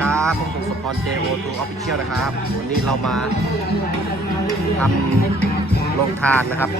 ครับผมผมสปอน JO2 Official นะครับ วันนี้เรามาทำโรงทานนะครับ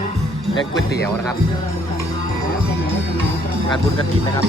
เลี้ยงก๋วยเตี๋ยวนะครับ งานบุญกระถินนะครับ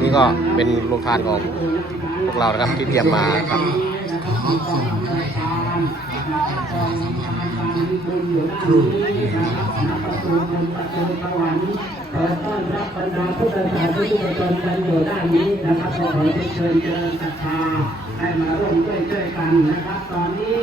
นี่ก็เป็นโรงทานของพวกเรานะครับที่เตรียมมาครับ ขอต้อนรับบรรดาผู้ประสานที่ทุกคนกันอยู่ด้านนี้นะครับขอเชิญเจริญศรัทธาให้มาร่วมด้วยช่วยกันนะครับตอนนี้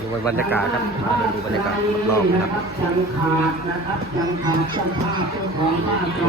ดูบรรยากาศครับมาดูบรรยากาศรอบนะครับยังขาดนะครับยังขาดช่างภาพเจ้าของภาพใจ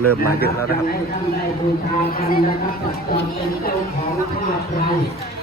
เริ่มมาเยอะแล้วนะครับให้ท่านได้บูชากันนะครับจับจองเป็นเจ้าของภาพใจ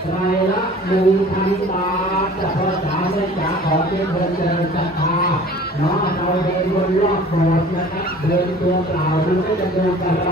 ไรายละหนึ่งพันบาทจะพอสามได้จ๋าขอเชิญเชิญเจริญศรัทธาเนาะ เราเดินวนรอบโบสถ์นะครับ เดินตัวเปล่าดูไม่จะดูอะไร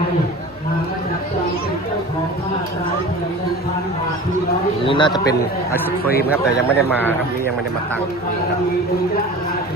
มามาจับจองเป็นเจ้าของภาพใจเพียงหนึ่งพันบาทที่ร้อยนี่น่าจะเป็นไอศครีมครับแต่ยังไม่ได้มาครับนี่ยังไม่ได้มาตั้งนะครับ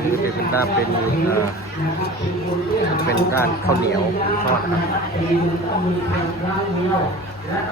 นี่เป็นด้านเป็นเอ่อจะเป็นด้านข้าวเหนียวทอดครับ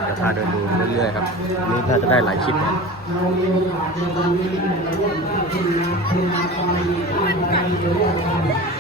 เดี๋ยวพาเดินดูเรื่อยๆครับนี่น่าจะได้หลายคลิปนะ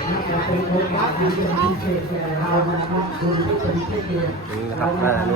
เรามีโอกาสในวันนี้ได้มาร่วมสร้างคุณงามคุณงามความดีสร้างอะไรอยู่ร่วมกันนับเป็นโอกาสที่เป็นพิเศษแก่เรานะครับคุณที่เป็นพิเศษนี่เป็นครับวันนี้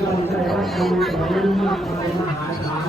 เราได้รับคำสอนมากมายมหาศาล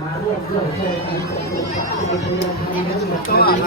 มาร่วมด้วยช่วยกันเป็นโอกาสที่จะทำให้ทั้งหมด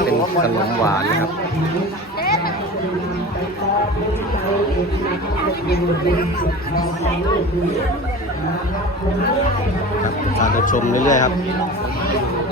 เป็นขนมหวานนะครับครับพาไปชมเรื่อยๆครับ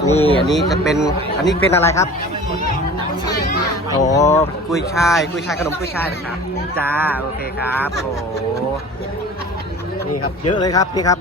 นี่อันนี้จะเป็นอันนี้เป็นอะไรครับ โอ้กุ้ยช่ายกุ้ยช่ายขนมกุ้ยช่ายนะครับจ้าโอเคครับโอ้นี่ครับเยอะเลยครับนี่ครับ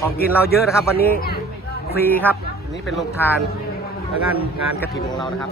ของกินเราเยอะนะครับ วันนี้ฟรีครับนนี่เป็นโรงทานและงานงานกระถิ่นของเรานะครับ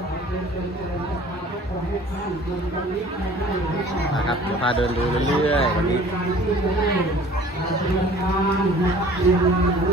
นะครับเดี๋ยวพาเดินดูเรื่อยๆวันนี้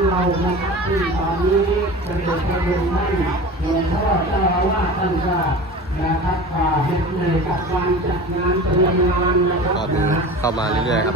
เรานะครับซึ่งตอนนี้เป็นเด็กประเด็นท่านหลวงพ่อเจ้าอาวาสท่านก็ นะครับอ่าเฮ็ดในกับการจัดงานเตรียมงานนะครับก็มีเข้ามาเรื่อยๆครับ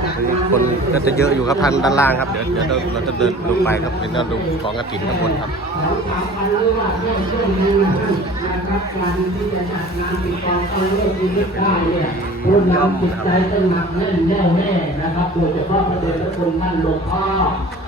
คนก็จะเยอะอยู่ครับท่านด้านล่างครับเดี๋ยวเดี๋ยวเราเราจะเดินลงไปครับเป็นด้านดูของกระถิ่นข้างบนครับเราทำกันรู้ว่าเรื่องเรื่องนี้นะครับการที่จะจัดงานติดต่อเอาเรื่องชีวิตได้เนี่ยผู้นำจิตใจต้องหนักแน่นแน่วแน่นะครับโดยเฉพาะประเด็นพระคุณท่านหลวงพ่อ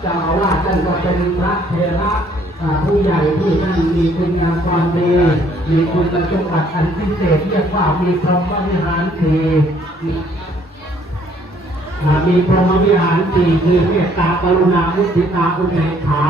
เจ้าอาวาสท่านก็เป็นพระเทระอ่า ผู้ใหญ่ที่ท่นมีคุณงามความดี มีคุณสมบัติอันพิเศษเรียกว่ามีพรหมวิหารสี่มีพรหมวิหารสี่คือเมตตากรุณามุทิตาอุเบกขา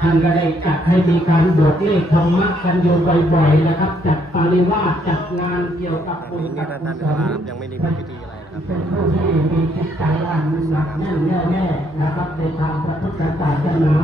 ท่านก็ได้จัดให้มีการบวชเลขธรรมะกันอยู่บ่อยๆนะครับ จัดปริวาจัดงานเกี่ยวกับบุญกับท่านกุศลยังไม่ได้พิธีอะไร เป็นผู้ที่มีจิตใจอันหนักแน่นแน่วแน่นะครับในทางพระพุทธศาสนา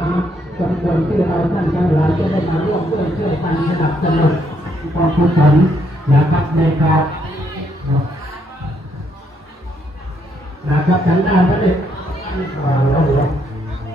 สมควรที่เราท่านทั้งหลายจะได้มาร่วมด้วยช่วยกันสนับสนุนพระพุทธนะครับในการนะครับฉันได้พระเดชเอ่อราเหลือ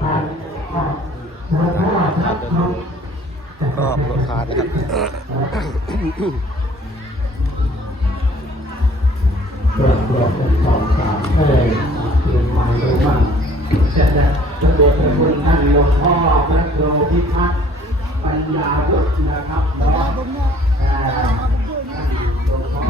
ผ่านอ่าสารพัดครับครับก็โรงทานะครับ ตรวจตรวจเป็นสองสามก็เลยเปลี่ยนใหม่ดูบ้างเสร็จแล้วพระเดชพระคุณท่านหลวงพ่อพระโลพิพัฒน์ปัญญาวุฒินะครับเนาะเอ่อท่านหลวงพ่อ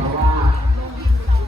เพราะว่า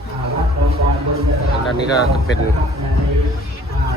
อ่าวัดหลวงพ่อบุญกระด้านนี้ก็จะเป็น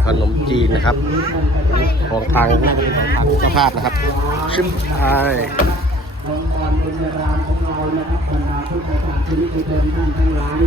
ขนมจีนนะครับ ของทางน่าจะเป็นของทางเจ้าภาพนะครับ ชิมไทยอ งค์กรบุญรามของเรานะครับบรรดาพุทธศาสนิกชนท่านทั้งหลาย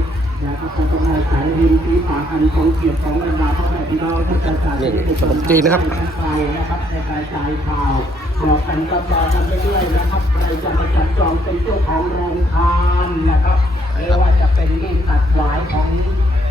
นะครับก็ต้องอาศัยริมฝีปากอันทรงเกียรติของบรรดาพ่อแม่พี่น้องพุทธศาสนิกชนนี่ขนมจีนนะครับไปนะครับในการจ่ายข่าวบอกกันก็ต่อกันไปเรื่อยนะครับใครจะมาจัดจองเป็นเจ้าของโรงทานนะครับไม่ว่าจะเป็นยิ่งตัดหวายของ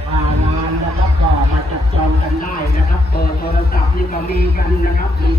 อ่างานนะครับก็มาจัดจองกันได้นะครับเบอร์โทรศัพท์นี่ก็มีกันนะครับมี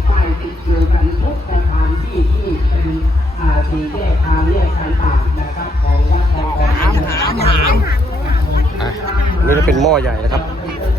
นี่จะเป็นหม้อใหญ่นะครับ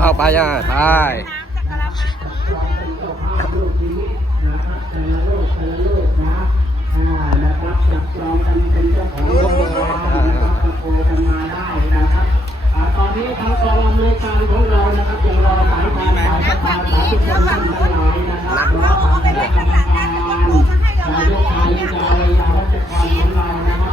เอาไปย่าไปลูกชีวิตนะครับแต่ละลูกแต่ละลูกนะอ่านะครับจับจองกันเป็นเจ้าของโรงงานนะครับตะโกนกันมาได้นะครับอ่าตอนนี้ทางกองอำนวยการของเรา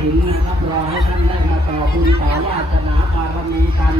กองกฐินนะครับรอให้ท่านได้มาต่อบุญต่อวาสนาบารมีกัน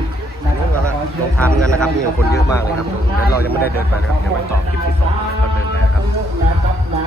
นะครับลงทานกันนะครับนี่คนเยอะมากเลยครับเดี๋ยวเรายังไม่ได้เดินไปนะครับเดี๋ยวไปต่อคลิปที่สองเราเดินไปนะครับนะครับนะ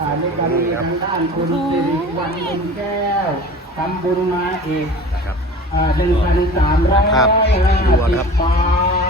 อ่าในการมีทางด้านคุณสิริวัลย์บุญแก้วทำบุญมาอีกนะครับหนึ่งพันสามร้อยครับดูนะครับบา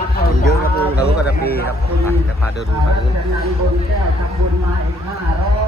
ทคนเยอะครับทางนู้นก็จะมีครับอะจะพาเดินดูทางนู้นฉะนั้นบุญแก้วทำบุญมาอีกห้าร้อ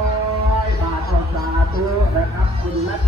ยบาทต่อสาธุนะครับคุณนัท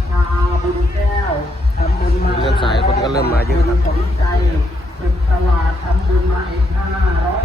เริ่มมาเยอะครับสนใจสุดตลาดทำบุญมาอีกห้าร้อ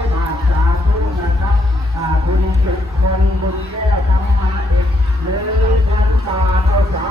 ยบาทสาธุนะครับอ่าคุณสุดคนบุญแก้วทำมาอีกหนึ่งพันบาทเอาสา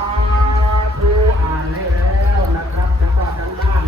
ธุอ่านให้แล้วนะครับแล้วก็ทางด้าน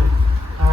อา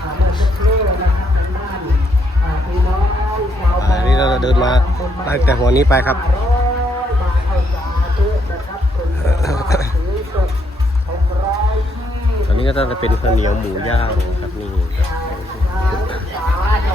อาเมื่อสักครู่นะครับทางด้านอาพี่น้องชาวอ่านี่เราจะเดินมาตั้งแต่หัวนี้ไปครับ ก็จะเป็นข้าวเหนียวหมูย่างครับนี่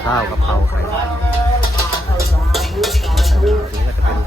ข้าวกะเพราไข่นนี้ก็จะเป็น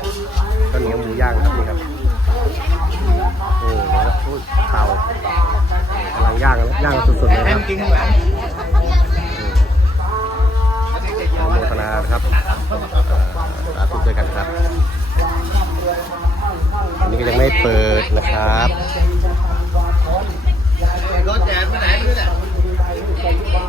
ข้าวเหนียวหมูย่างครับนี่ครับโอ้แล้วพูดเตากำลังย่างย่างสุดๆเลยครับอนุโมทนาครับเอ่อสาธุด้วยกันครับ อันนี้ก็ยังไม่เปิดนะครับ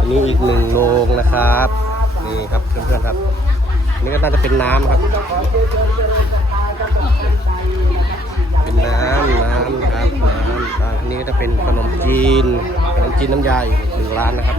นนี้อีกหนึ่งโรงนะครับ นี่ครับเพื่อนๆครับอันนี้ก็น่าจะเป็นน้ำครับ เป็นน้ำน้ำนะครับน้ำอันนี้ก็จะเป็นขนมจีนขนมจีนน้ำยาอีกหนึ่งร้านนะครับ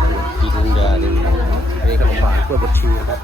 ขนมจีนน้ำยาหนึ่งอันนี้ขนมหวานกล้วยบดชีนะครับ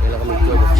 นี่เราก็มีกล้วยบดชี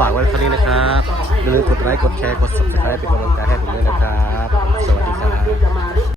ฝากไว้เท่านี้นะครับอย่าลืมกดไลค์กดแชร์กด subscribe เป็นกำลังใจให้ผมด้วยนะครับ สวัสดีครับ